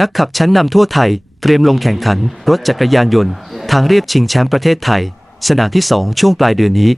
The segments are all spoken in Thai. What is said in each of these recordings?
นักขับชั้นนำทั่วไทย เตรียมลงแข่งขัน รถจักรยานยนต์ ทางเรียบชิงแชมป์ประเทศไทย สนามที่ 2 ช่วงปลายเดือนนี้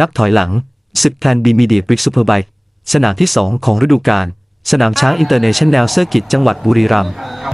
นับถอยหลังศึกแพลนบีมีเดียบริกซูเปอร์ไบสนามที่ 2 ของฤดูกาลสนามช้างอินเตอร์เนชั่นแนลเซอร์กิตจังหวัดบุรีรัมย์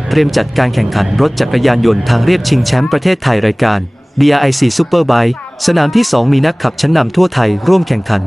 เตรียมจัดการแข่งขันรถจักรยานยนต์ทางเรียบชิงแชมป์ประเทศไทยรายการ BRIC Superbike สนามที่ 2 มีนักขับชั้นนำทั่วไทยร่วมแข่งขัน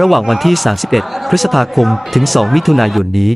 ระหว่างวันที่ 31 พฤษภาคมถึง 2 มิถุนายนนี้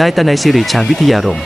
นายตนัยสิริชาญวิทยารม์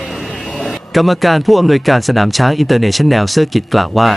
กรรมการผู้อำนวยการสนามช้างอินเตอร์เนชั่นแนลเซอร์กิตกล่าวว่า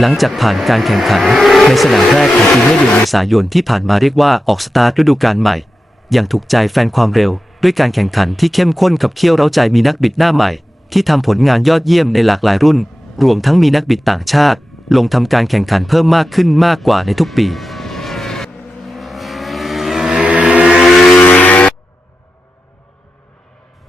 หลังจากผ่านการแข่งขัน ในสนามแรกของปีเมื่อเดือนเมษายนที่ผ่านมาเรียกว่าออกสตาร์ทฤดูกาลใหม่ อย่างถูกใจแฟนความเร็ว ด้วยการแข่งขันที่เข้มข้นกับเคี่ยวเร้าใจมีนักบิดหน้าใหม่ ที่ทำผลงานยอดเยี่ยมในหลากหลายรุ่น รวมทั้งมีนักบิดต่างชาติ ลงทำการแข่งขันเพิ่มมากขึ้นมากกว่าในทุกปี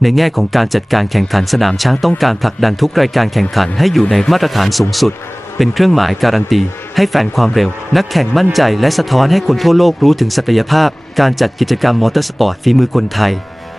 ในแง่ของการจัดการแข่งขันสนามช้างต้องการผลักดันทุกรายการแข่งขันให้อยู่ในมาตรฐานสูงสุด เป็นเครื่องหมายการันตี ให้แฟนความเร็ว นักแข่งมั่นใจและสะท้อนให้คนทั่วโลกรู้ถึงศักยภาพ การจัดกิจกรรมมอเตอร์สปอร์ตฝีมือคนไทย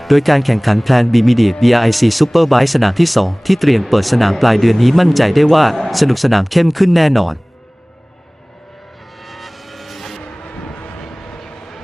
โดยการแข่งขันแพลนบีมีเดีย BRIC Superbike สนามที่ 2 ที่เตรียมเปิดสนามปลายเดือนนี้มั่นใจได้ว่าสนุกสนามเข้มขึ้นแน่นอน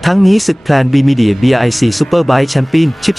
ทั้งนี้ศึกแพลนบีมีเดีย BIC Superbike Championship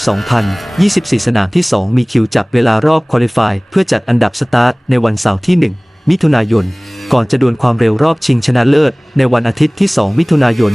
2024 สนามที่ 2 มีคิวจับเวลารอบคุริฟายเพื่อจัดอันดับสตาร์ทในวันเสาร์ที่ 1 มิถุนายน ก่อนจะดวลความเร็วรอบชิงชนะเลิศ ในวันอาทิตย์ที่ 2 มิถุนายน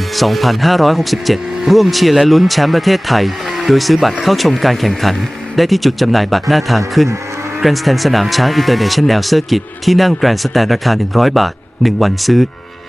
2567 ร่วมเชียร์และลุ้นแชมป์ประเทศไทย โดยซื้อบัตรเข้าชมการแข่งขัน ได้ที่จุดจำหน่ายบัตรหน้าทางขึ้นแกรนด์สแตนสนามช้างอินเตอร์เนชั่นแนลเซอร์กิตที่นั่งแกรนด์สแตนราคา 100 บาท 1 วันซื้อ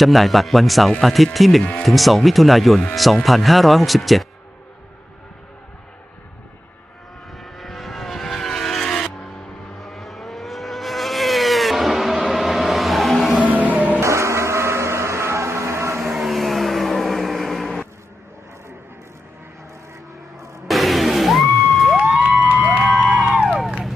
จำหน่ายบัตรวันเสาร์อาทิตย์ที่ 1 ถึง 2 มิถุนายน 2567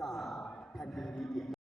到看见地点。